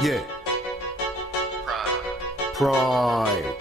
Yeah. Prime.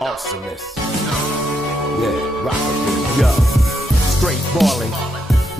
Awesomeness. Yeah, rock it, yo. Straight ballin',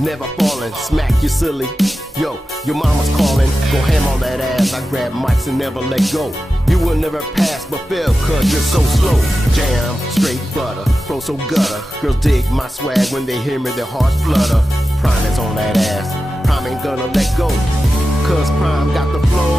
never fallin', smack you silly. Yo, your mama's calling, go ham on that ass. I grab mics and never let go. You will never pass but fail, cause you're so slow. Jam, straight butter, flow so gutter. Girls dig my swag when they hear me, their hearts flutter. Prime is on that ass, Prime ain't gonna let go. Cause Prime got the flow.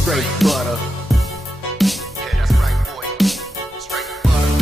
Straight butter. Yeah, that's right. Boy. Straight butter.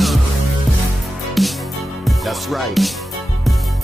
That's right.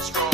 Strong.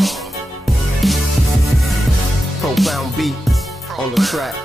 Profound beats on the track.